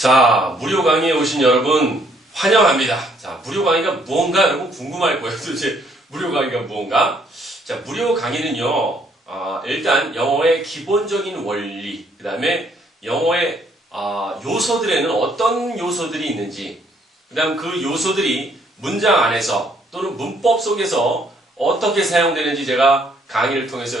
자, 무료 강의에 오신 여러분 환영합니다. 자, 무료 강의가 무언가 여러분 궁금할 거예요. 도대체 무료 강의가 무언가? 자, 무료 강의는요, 아, 일단 영어의 기본적인 원리, 그 다음에 영어의 아, 요소들에는 어떤 요소들이 있는지, 그 다음 그 요소들이 문장 안에서 또는 문법 속에서 어떻게 사용되는지 제가 강의를 통해서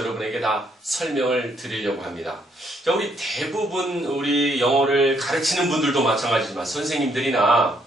여러분에게 다 설명을 드리려고 합니다. 자, 우리 대부분 우리 영어를 가르치는 분들도 마찬가지지만 선생님들이나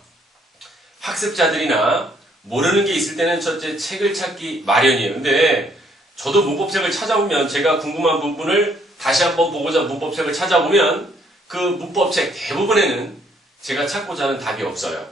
학습자들이나 모르는 게 있을 때는 첫째 책을 찾기 마련이에요. 근데 저도 문법책을 찾아보면 제가 궁금한 부분을 다시 한번 보고자 문법책을 찾아보면 그 문법책 대부분에는 제가 찾고자 하는 답이 없어요.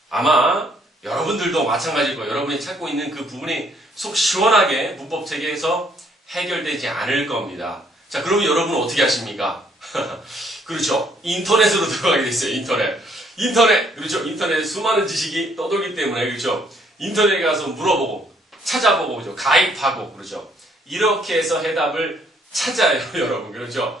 아마 여러분들도 마찬가지일 거예요. 여러분이 찾고 있는 그 부분이 속 시원하게 문법책에서 해결되지 않을 겁니다. 자, 그러면 여러분은 어떻게 하십니까? 그렇죠. 인터넷으로 들어가게 됐어요. 인터넷. 인터넷. 그렇죠. 인터넷에 수많은 지식이 떠돌기 때문에, 그렇죠. 인터넷에 가서 물어보고, 찾아보고, 그렇죠. 가입하고, 그렇죠. 이렇게 해서 해답을 찾아요, 여러분. 그렇죠.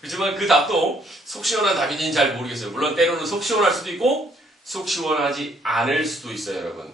그렇지만 그 답도 속 시원한 답인지는 잘 모르겠어요. 물론 때로는 속 시원할 수도 있고, 속 시원하지 않을 수도 있어요, 여러분.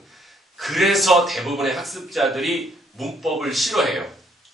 그래서 대부분의 학습자들이 문법을 싫어해요.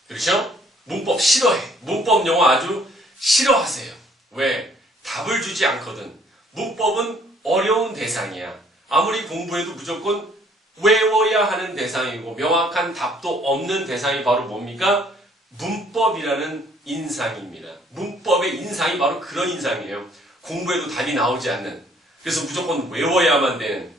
그렇죠? 문법 싫어해. 문법 영어 아주 싫어하세요. 왜? 답을 주지 않거든. 문법은 어려운 대상이야. 아무리 공부해도 무조건 외워야 하는 대상이고 명확한 답도 없는 대상이 바로 뭡니까? 문법이라는 인상입니다. 문법의 인상이 바로 그런 인상이에요. 공부해도 답이 나오지 않는. 그래서 무조건 외워야만 되는.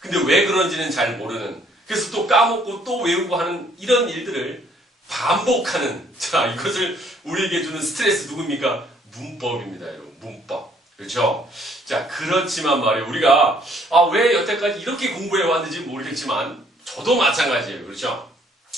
근데 왜 그런지는 잘 모르는. 그래서 또 까먹고 또 외우고 하는 이런 일들을 반복하는. 자, 이것을 우리에게 주는 스트레스 누굽니까? 문법입니다, 여러분. 문법. 그렇죠? 자, 그렇지만 말이에요. 우리가, 아, 왜 여태까지 이렇게 공부해 왔는지 모르겠지만, 저도 마찬가지예요. 그렇죠?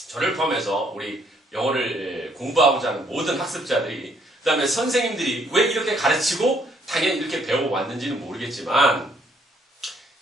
저를 포함해서 우리 영어를 공부하고자 하는 모든 학습자들이, 그 다음에 선생님들이 왜 이렇게 가르치고 당연히 이렇게 배워왔는지는 모르겠지만,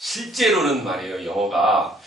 실제로는 말이에요. 영어가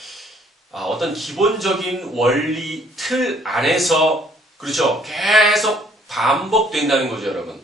아, 어떤 기본적인 원리 틀 안에서 그렇죠. 계속 반복된다는 거죠, 여러분.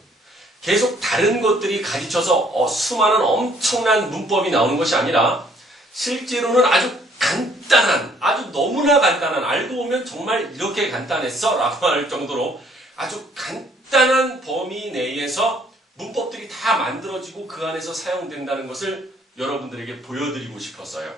계속 다른 것들이 가르쳐서 어, 수많은 엄청난 문법이 나오는 것이 아니라 실제로는 아주 간단한, 아주 너무나 간단한, 알고 보면 정말 이렇게 간단했어? 라고 할 정도로 아주 간단한 범위 내에서 문법들이 다 만들어지고 그 안에서 사용된다는 것을 여러분들에게 보여드리고 싶었어요.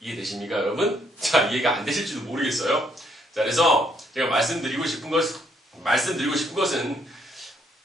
이해되십니까, 여러분? 자, 이해가 안 되실지도 모르겠어요. 자, 그래서 제가 말씀드리고 싶은 것, 말씀드리고 싶은 것은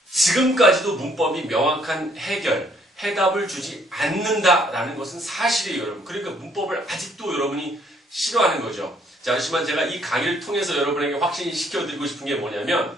지금까지도 문법이 명확한 해결, 해답을 주지 않는다라는 것은 사실이에요, 여러분. 그러니까 문법을 아직도 여러분이 싫어하는 거죠. 자, 하지만 제가 이 강의를 통해서 여러분에게 확신시켜드리고 싶은 게 뭐냐면,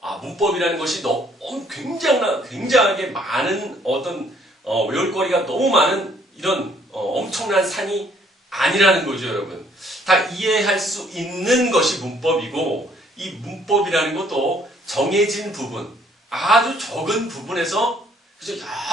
아, 문법이라는 것이 너무 굉장한, 굉장하게 많은 어떤, 어, 외울 거리가 너무 많은 이런, 어, 엄청난 산이 아니라는 거죠, 여러분. 다 이해할 수 있는 것이 문법이고, 이 문법이라는 것도 정해진 부분, 아주 적은 부분에서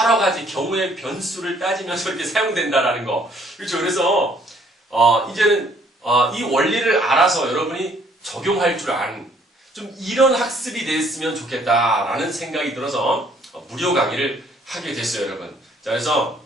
여러 가지 경우의 변수를 따지면서 이렇게 사용된다라는 거. 그렇죠. 그래서 어, 이제는 어, 이 원리를 알아서 여러분이 적용할 줄 아는 좀 이런 학습이 됐으면 좋겠다라는 생각이 들어서 어, 무료 강의를 하게 됐어요, 여러분. 자, 그래서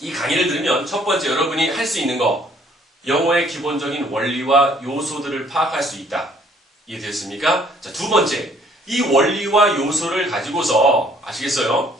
이 강의를 들으면 첫 번째 여러분이 할 수 있는 거 영어의 기본적인 원리와 요소들을 파악할 수 있다. 이해됐습니까? 자, 두 번째. 이 원리와 요소를 가지고서 아시겠어요?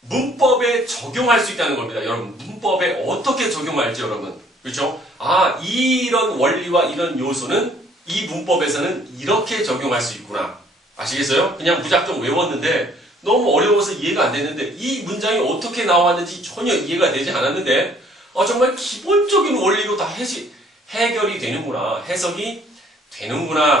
문법에 적용할 수 있다는 겁니다. 여러분, 문법에 어떻게 적용할지 여러분. 그렇죠? 아, 이런 원리와 이런 요소는 이 문법에서는 이렇게 적용할 수 있구나. 아시겠어요? 그냥 무작정 외웠는데 너무 어려워서 이해가 안 됐는데 이 문장이 어떻게 나왔는지 전혀 이해가 되지 않았는데 어, 정말 기본적인 원리로 다 해시, 해결이 되는구나. 해석이 되는구나.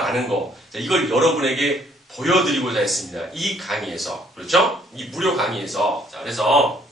라는 거. 자, 이걸 여러분에게 보여드리고자 했습니다. 이 강의에서. 그렇죠? 이 무료 강의에서. 자, 그래서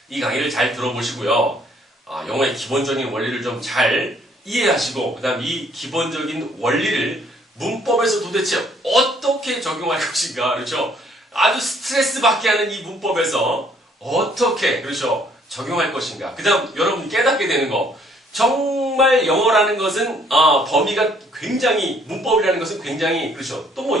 이 강의를 잘 들어보시고요. 아, 영어의 기본적인 원리를 좀 잘 이해하시고, 그 다음 이 기본적인 원리를 문법에서 도대체 어떻게 적용할 것인가. 그렇죠? 아주 스트레스 받게 하는 이 문법에서 어떻게, 그렇죠? 적용할 것인가. 그 다음 여러분 깨닫게 되는 거. 정말 영어라는 것은 어, 범위가 굉장히 문법이라는 것은 굉장히 그렇죠. 또 뭐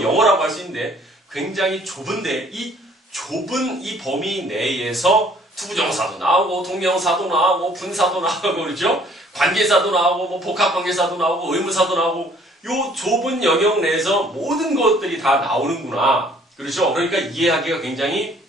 영어라고 할 수 있는데 굉장히 좁은데 이 좁은 이 범위 내에서 투부정사도 나오고 동명사도 나오고 분사도 나오고 그렇죠? 관계사도 나오고 뭐 복합관계사도 나오고 의무사도 나오고 요 좁은 영역 내에서 모든 것들이 다 나오는구나. 그렇죠? 그러니까 이해하기가 굉장히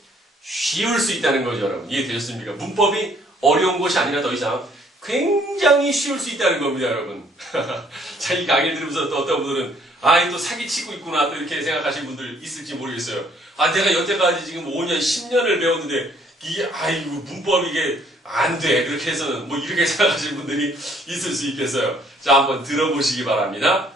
쉬울 수 있다는 거죠, 여러분. 이해되셨습니까? 문법이 어려운 것이 아니라 더 이상 굉장히 쉬울 수 있다는 겁니다, 여러분. 자, 이 강의를 들으면서 또 어떤 분들은, 아, 또 사기치고 있구나, 또 이렇게 생각하시는 분들 있을지 모르겠어요. 아, 내가 여태까지 지금 5년, 10년을 배웠는데, 이게, 아이고, 문법 이게 안 돼. 그렇게 해서는, 뭐, 이렇게 생각하시는 분들이 있을 수 있겠어요. 자, 한번 들어보시기 바랍니다.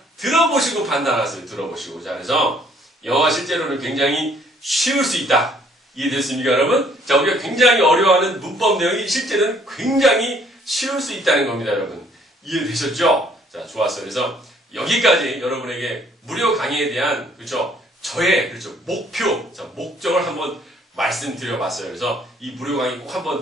들어보시고 판단하세요. 들어보시고. 자, 그래서, 영어가 실제로는 굉장히 쉬울 수 있다. 이해됐습니까, 여러분? 자, 우리가 굉장히 어려워하는 문법 내용이 실제는 굉장히 쉬울 수 있다는 겁니다, 여러분. 이해되셨죠? 자, 좋았어요. 그래서 여기까지 여러분에게 무료 강의에 대한, 그렇죠? 저의, 그렇죠? 목표, 자, 목적을 한번 말씀드려봤어요. 그래서 이 무료 강의 꼭 한번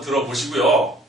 들어보시고요.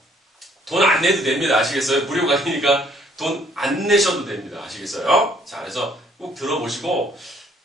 돈 안 내도 됩니다. 아시겠어요? 무료 강의니까 돈 안 내셔도 됩니다. 아시겠어요? 자, 그래서 꼭 들어보시고,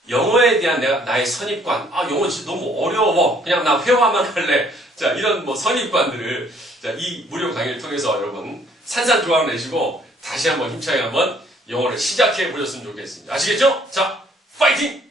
영어에 대한 내가 나의 선입관, 아 영어 진짜 너무 어려워, 그냥 나 회화만 할래. 자 이런 뭐 선입관들을 자, 이 무료 강의를 통해서 여러분 산산조각 내시고 다시 한번 힘차게 한번 영어를 시작해 보셨으면 좋겠습니다. 아시겠죠? 자, 파이팅!